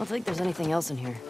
don't think there's anything else in here.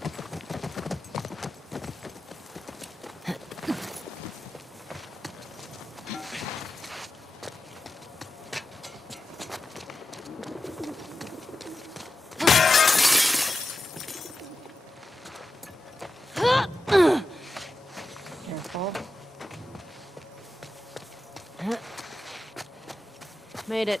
Made it.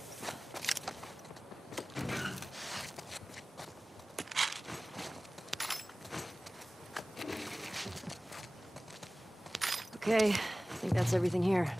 Okay, I think that's everything here.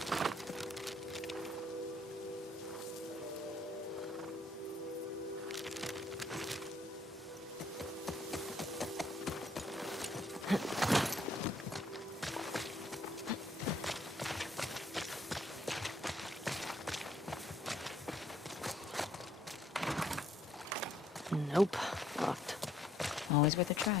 Always worth a try.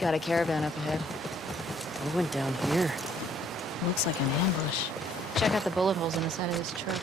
Got a caravan up ahead. We went down here. Looks like an ambush. Check out the bullet holes in the side of this truck.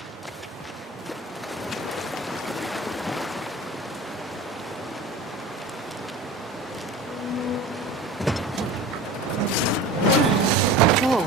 Whoa.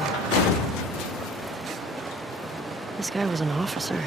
This guy was an officer.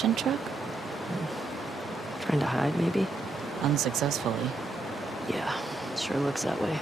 Traveling in a ration truck? Trying to hide, maybe? Unsuccessfully. Yeah, sure looks that way.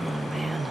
Oh, man.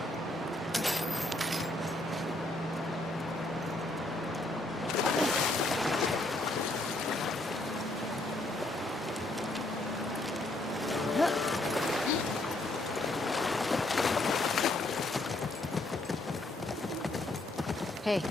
Hey,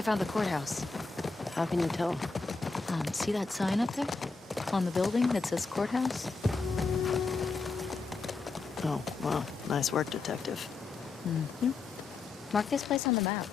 I found the courthouse. How can you tell? Um, see that sign up there? On the building that says courthouse? Oh, wow. Nice work, detective. Mm-hmm. Mark this place on the map.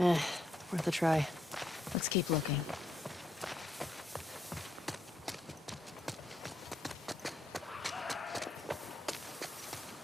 Eh, worth a try. Let's keep looking.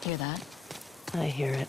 Hear that? I hear it.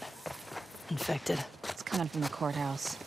Infected. It's coming from the courthouse.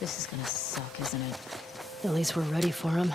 This is gonna suck, isn't it? At least we're ready for him.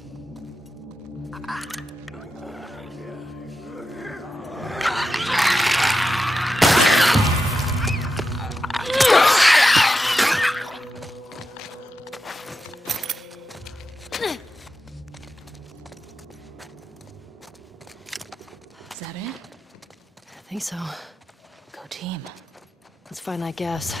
Find that gas.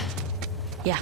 Yeah.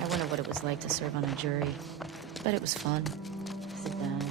I wonder what it was like to serve on a jury. But it was fun. Sit down,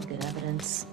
look at evidence.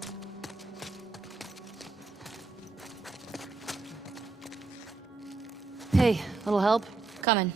Hey, little help? Coming.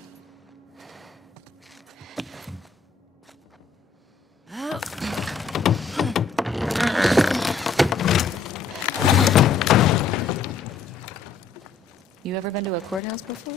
Ever been to a courthouse before?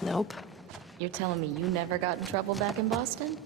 Nope. You're telling me you never got in trouble back in Boston?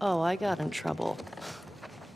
Oh, I got in trouble.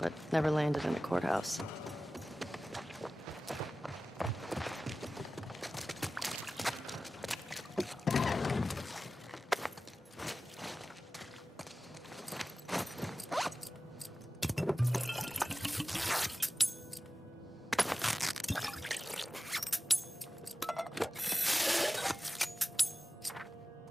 but never landed in a courthouse.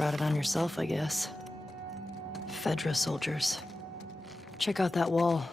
Brought it on yourself, I guess. Fedra soldiers. Check out that wall.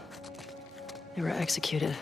They were executed.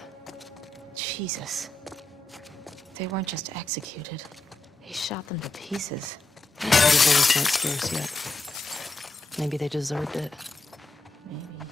Jesus. They weren't just executed. They shot them to pieces. Maybe aren't scarce yet. Maybe they deserved it. Maybe.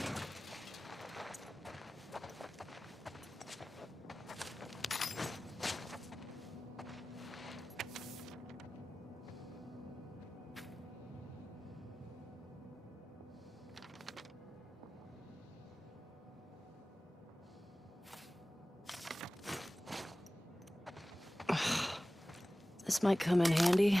This might come in handy.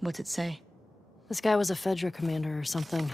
What's it say? This guy was a Fedra commander or something.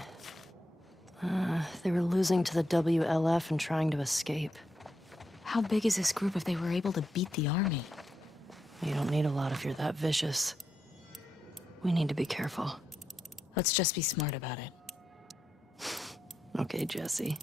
Uh, they were losing to the WLF and trying to escape. How big is this group if they were able to beat the army? You don't need a lot if you're that vicious. We need to be careful. Let's just be smart about it. Okay, Jesse.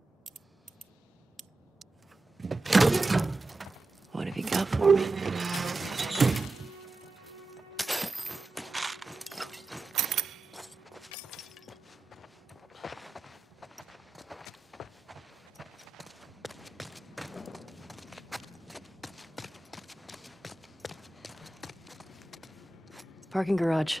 Parking garage.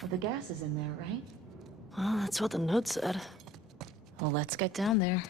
Well, the gas is in there, right? Well, that's what the note said. Well, let's get down there.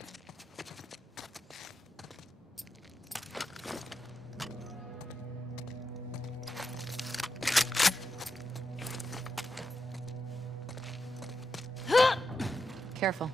Careful.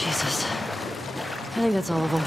Jesus. I think that's all of them.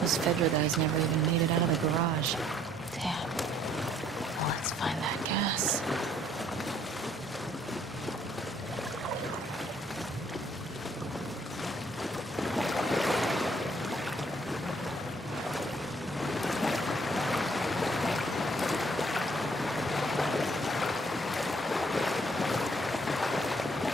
Those Fedra guys never even made it out of the garage.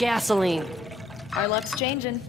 Gasoline. Our luck's changing.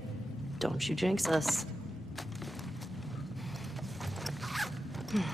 Don't you jinx us.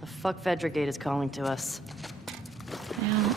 The fuck Fedra Gate is calling to us. Now,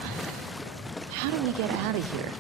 how do we get out of here?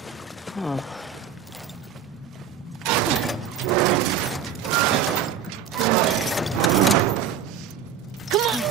Oh. Come on!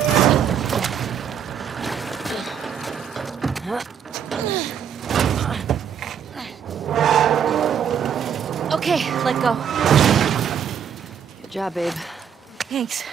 Okay, let go. Good job, babe. Thanks.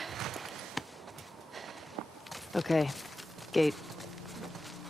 Okay. Gate.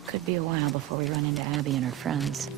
Could be a while before we run into Abby and her friends.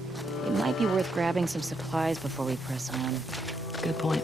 It might be worth grabbing some supplies before we press on. Good point.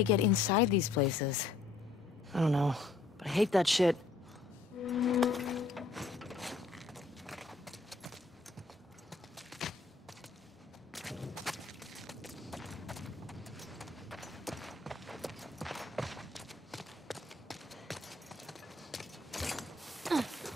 They get inside these places? I don't know. But I hate that shit.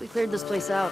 We cleared this place out.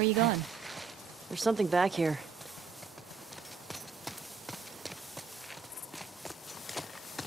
Where are you going? There's something back here.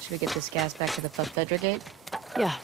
Should we get this gas back to the Fedra gate? Yeah.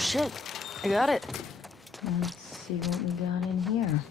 Shit. I got it. Let's see what we got in here.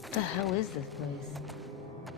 What the hell is this place?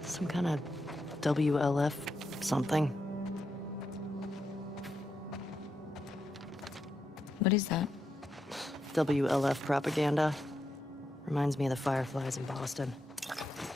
Some kind of WLF something. What is that? WLF propaganda. Reminds me of the Fireflies in Boston.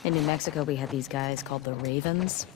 In New Mexico, we had these guys called the Ravens.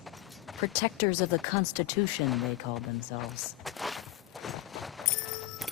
Protectors of the Constitution, they called themselves.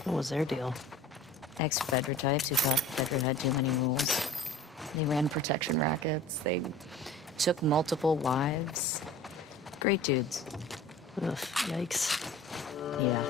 What was their deal? Ex-Fedra types who thought Fedra had too many rules. They ran protection rackets. They took multiple wives. Great dudes. Ugh, yikes. Yeah.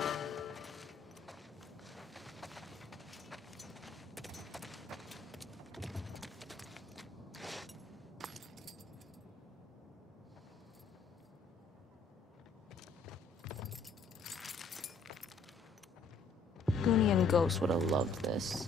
Ghost would have loved this.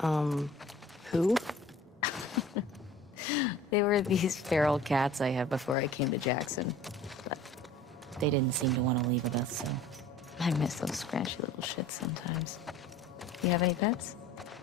Um, who? They were these feral cats I had before I came to Jackson. But they didn't seem to want to leave with us, so I miss those scratchy little shits sometimes. You have any pets?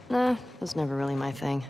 Nah, was never really my thing.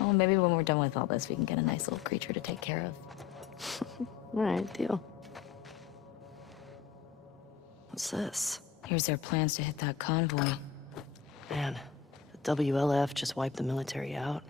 Well, maybe when we're done with all this, we can get a nice little creature to take care of. Alright, deal. What's this? Here's their plans to hit that convoy. Man, the WLF just wiped the military out.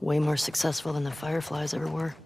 Way more successful than the Fireflies ever were.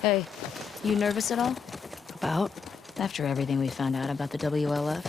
Hey, you nervous at all? About? After everything we found out about the WLF,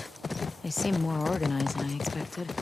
they seem more organized than I expected.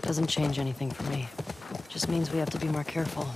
Doesn't change anything for me. Just means we have to be more careful.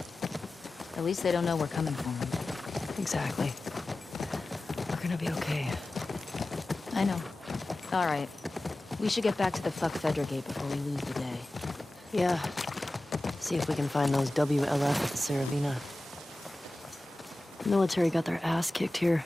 At least they don't know we're coming for them. Exactly. We're gonna be okay. I know. All right. We should get back to the fuck Fedra gate before we lose the day. Yeah. See if we can find those WLF at the Saravina. Military got their ass kicked here.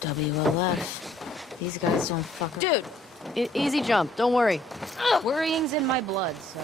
WLF. These guys don't fuck Dude! E easy jump, don't worry. Ugh, worrying's in my blood, so...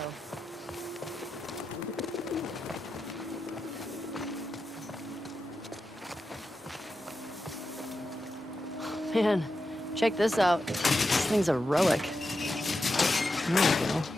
Man, check this out. This thing's heroic. There we go.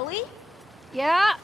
Ellie? Yeah,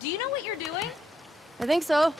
Do you know what you're doing? I think so.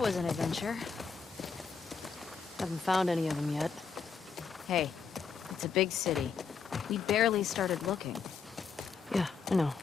Was an adventure. Haven't found any of them yet. Hey, it's a big city. We barely started looking. Yeah, I know.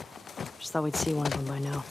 Just thought we'd see one of them by now.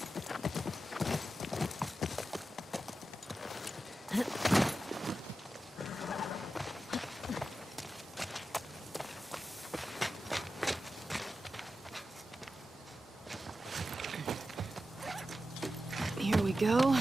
Here we go.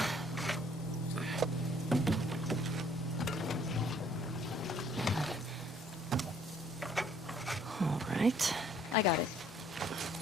All right. I got it.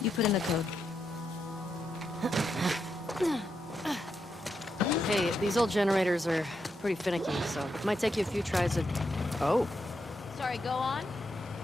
You put in the code. Hey, these old generators are pretty finicky, so it might take you a few tries to... Oh. Sorry, go on.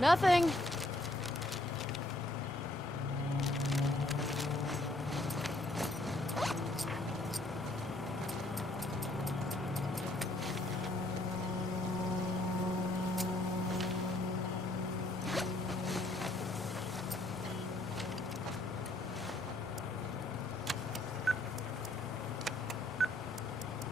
Nothing.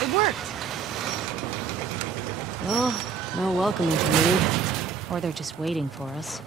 It worked! Well, no welcoming me. Or they're just waiting for us.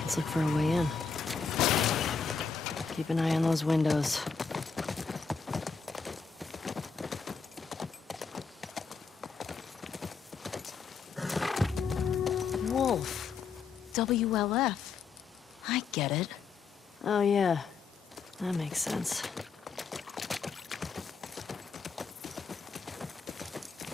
Let's look for a way in. Keep an eye on those windows. Wolf. WLF. I get it. Oh, yeah. That makes sense.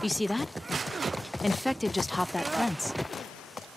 You see that? Infected just hopped that fence.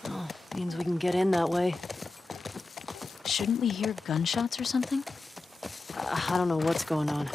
Oh, means we can get in that way. Shouldn't we hear gunshots or something? Uh, I don't know what's going on.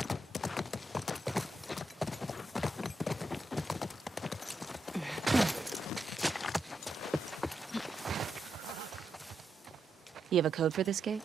You have a code for this gate?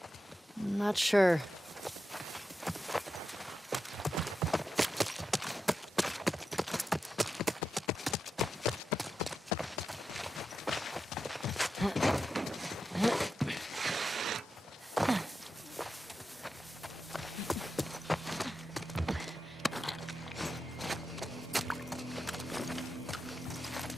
Not sure.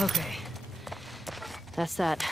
Okay. That's that.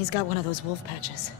He's got one of those wolf patches.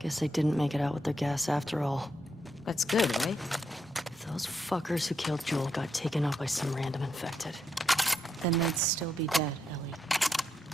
Guess they didn't make it out with their gas after all. That's good, right? If Those fuckers who killed Joel got taken out by some random infected. Then they'd still be dead, Ellie.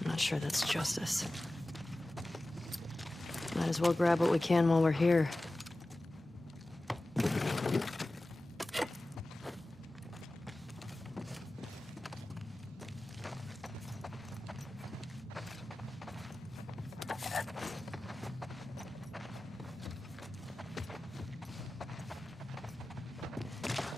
I'm not sure that's justice. Might as well grab what we can while we're here.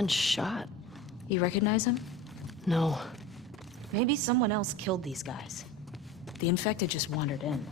Been shot. You recognize him? No. Maybe someone else killed these guys. The infected just wandered in.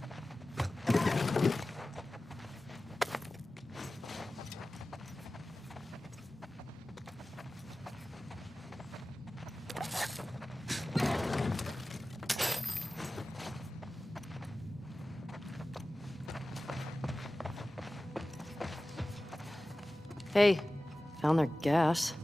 Found their gas.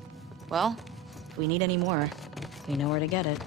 Well, if we need any more, we know where to get it.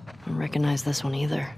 I don't recognize this one either.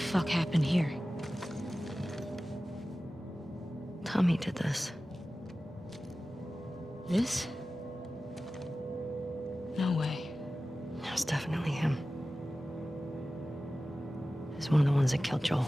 Fuck happened here? Tommy did this. This? No way. That was definitely him. He's one of the ones that killed Joel.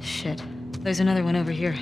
Shit. There's another one over here.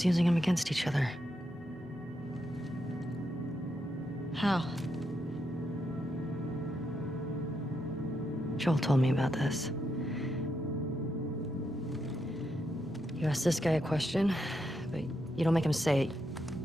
Was using them against each other. How? Joel told me about this. You ask this guy a question, but you don't make him say it,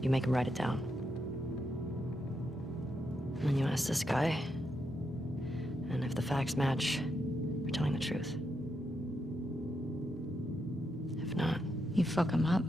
you make him write it down. And then you ask this guy, and if the facts match, you're telling the truth. If not, You fuck him up.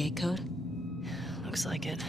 Gate code? Looks like it.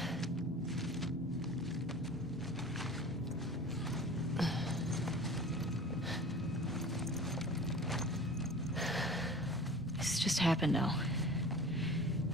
This just happened though.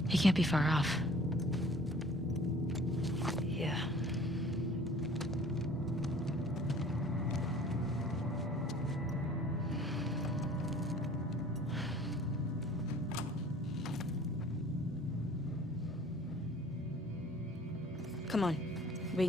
He can't be far off.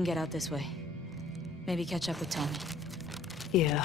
Get out this way. Maybe catch up with Tommy. Yeah.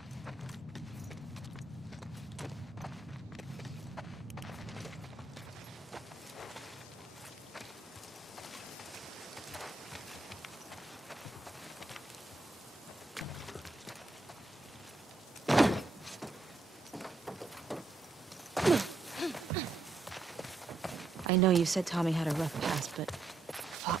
I know you said Tommy had a rough past, but... Fuck.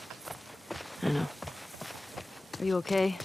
I know. Are you okay?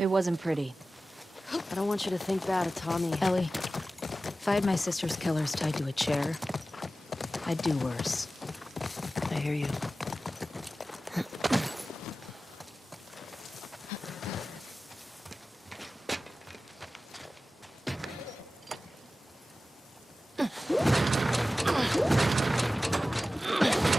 It wasn't pretty. I don't want you to think bad of Tommy. Ellie, if I had my sister's killers tied to a chair, I'd do worse. I hear you.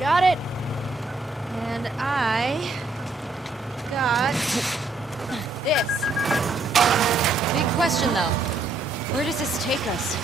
Got it. And I... got... this. Big question, though. Where does this take us?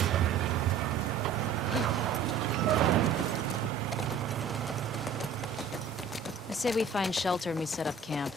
I say we find shelter and we set up camp.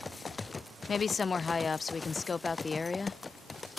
Maybe somewhere high up so we can scope out the area.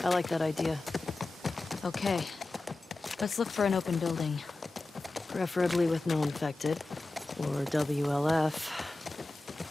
I like that idea. Okay. Let's look for an open building. Preferably with no infected. Or WLF.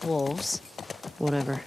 Wolves. Whatever.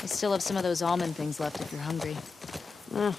I still have some of those almond things left if you're hungry. Eh,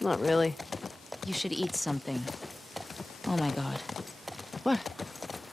not really. You should eat something. Oh my god.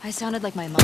I sounded like my mom.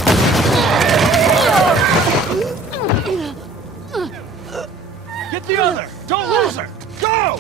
Get the other! Don't lose her! Go!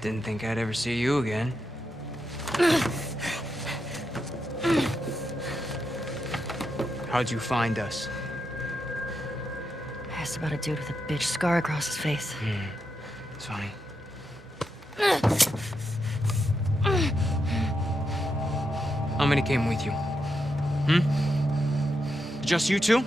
Didn't think I'd ever see you again. How'd you find us? I Asked about a dude with a bitch scar across his face. It's funny. How many came with you? Hmm? Just you two?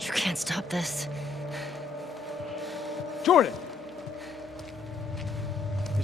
You can't stop this. Jordan!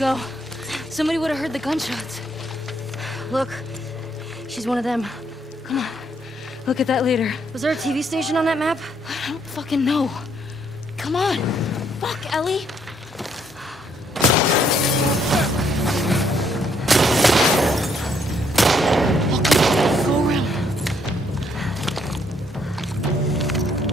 go. Somebody would have heard the gunshots. Look, she's one of them. Come on. Look at that later. Was there a TV station on that map? I don't fucking know. Come on. Fuck, Ellie.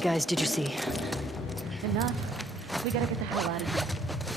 Guys did you see? Enough. We gotta get the hell out of here.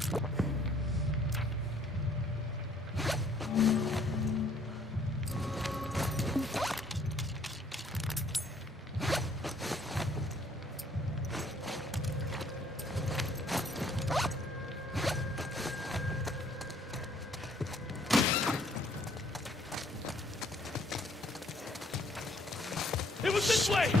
It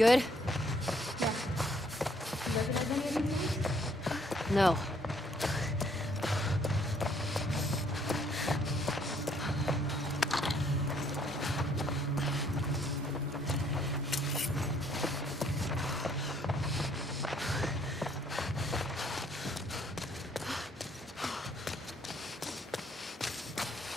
good?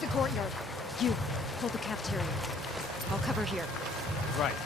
The courtyard. You, hold the cafeteria. I'll cover here. Right.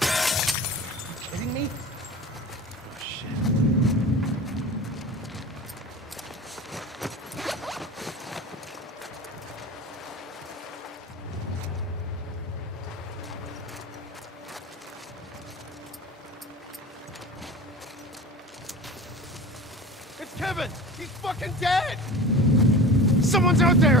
Out there!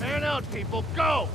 Man out, people, go!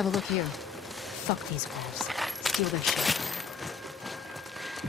Have a look here. Fuck these wolves. Steal their shit.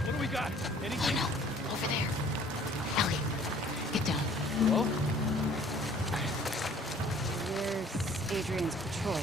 What do we got? Oh Anything? no, over there. Ellie, get down. Hello? Where's Adrian's patrol?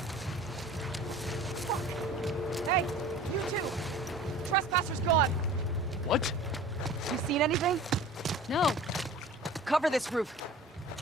Hey, you two! Trespasser's gone. What? You seen anything? No. Cover this roof.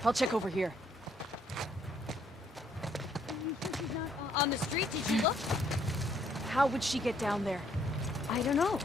I'll check over here. She's not o- on the street. Did you look? How would she get down there? I don't know.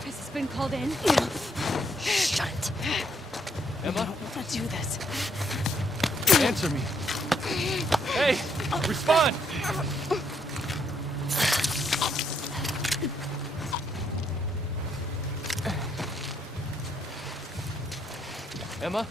Chris Has this been called in? Shut it. Emma, Let's do this. answer me. Hey, respond! Emma?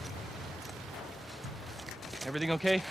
Everything okay?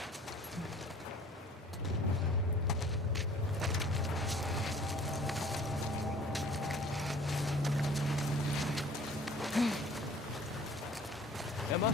Emma?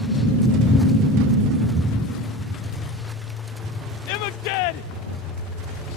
Emma's dead!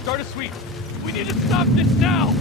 Start a sweep. We need to stop this now!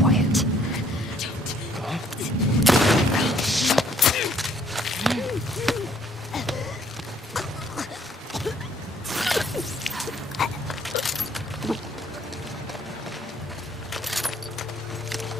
Quiet.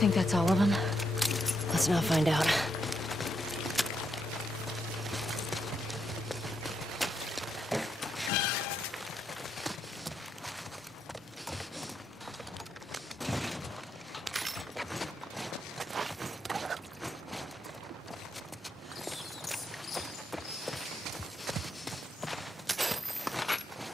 Think that's all of them? Let's not find out.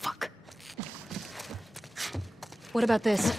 Fuck. What about this?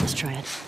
Let's try it.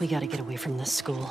We gotta get away from this school.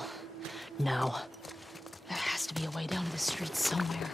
Now. There has to be a way down the street somewhere.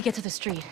To get to the street.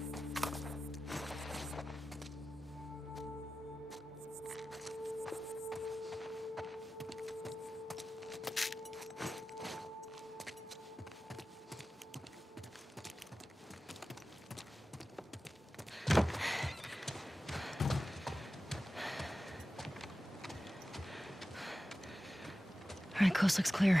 All right, coast looks clear.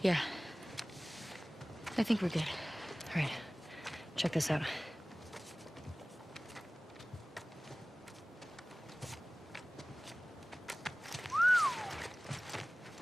Yeah. I think we're good. All right, check this out.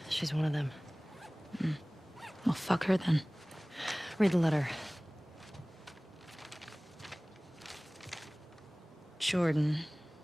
She's one of them. Hmm. Well, fuck her then. Read the letter. Jordan.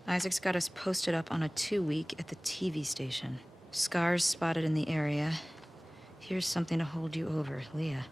Isaac's got us posted up on a two week at the TV station. Scars spotted in the area. Here's something to hold you over, Leah.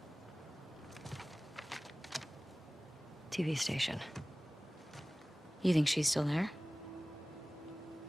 TV station. You think she's still there?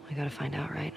I gotta find out, right?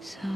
So.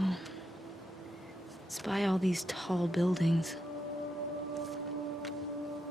Spy all these tall buildings.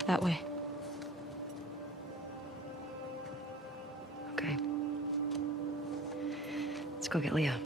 That way. Go get Leah.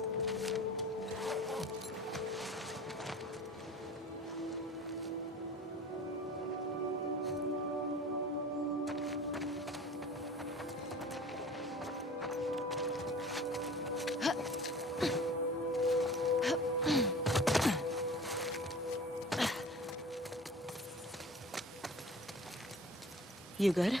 You good?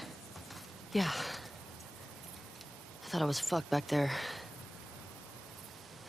Yeah. I was fucked back there.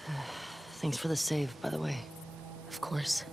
Thanks for the save, by the way. Of course.